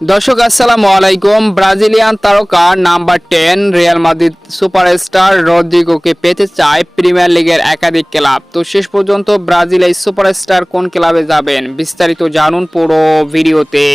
দর্শক, আসসালামু আলাইকুম। ব্রাজিলিয়ান তারকা number ten Real Madrid superstar রদ্রিগোকে পেতে চায় প্রিমিয়ার লিগের একাধিক ক্লাব। তো শেষ পর্যন্ত ব্রাজিল এই সুপারস্টার কোন ক্লাবে যাবেন? বিস্তারিত জানুন পুরো ভিডিওতে।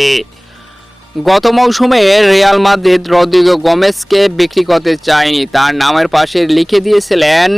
গত মৌসুমে রিয়াল মাদ্রিদ রদ্রিগো গোমেজকে বিক্রি করতে চায়নি। তার নামের পাশে লিখে দিয়েছিলেন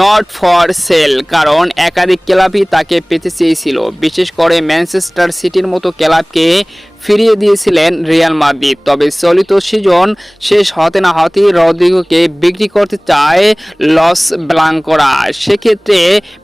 নট ফর সেল কারণ একাধিক ক্লাবই তাকে পেতে চেয়েছিল। বিশেষ করে ম্যানচেস্টার সিটির মতো ক্লাবকে ফিরিয়ে দিয়েছিলেন রিয়াল মাদ্রিদ। তবে চলিত সিজন শেষ হতে না হতেই রদ্রিগোকে বিক্রি করতে চায় লস ব্লাঙ্কোরা। সেক্ষেত্রে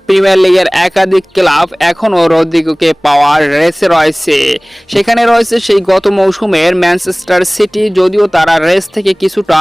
প্রিমিয়ার লিগের একাধিক ক্লাব এখনও রদ্রিগোকে পাওয়ার রেসে রয়েছে। সেখানে রয়েছে সেই গত মৌসুমের ম্যানচেস্টার সিটি, যদিও তারা রেস থেকে কিছুটা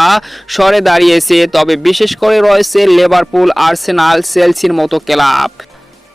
সরে দাঁড়িয়েছে, তবে বিশেষ করে রয়েছে লিভারপুল, আর্সেনাল সেলসির মতো ক্লাব।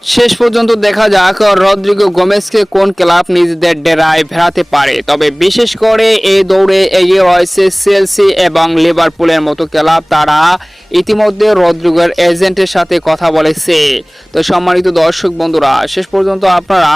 শেষ পর্যন্ত দেখা যাক রদ্রিগো গোমেজকে কোন ক্লাব নিজেদের ডেরায় ফেরাতে পারে। তবে বিশেষ করে এই দৌড়ে এগিয়ে রয়েছে চেলসি এবং লিভারপুলের মতো ক্লাব। তারা ইতিমধ্যে রদ্রিগোর এজেন্টের সাথে কথা বলেছে। তো সম্মানিত দর্শক বন্ধুরা, শেষ পর্যন্ত আপনারা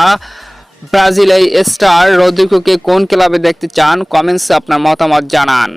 ব্রাজিল এই স্টার রদ্রিগোকে কোন ক্লাবে দেখতে চান, কমেন্টসে আপনার মতামত জানান।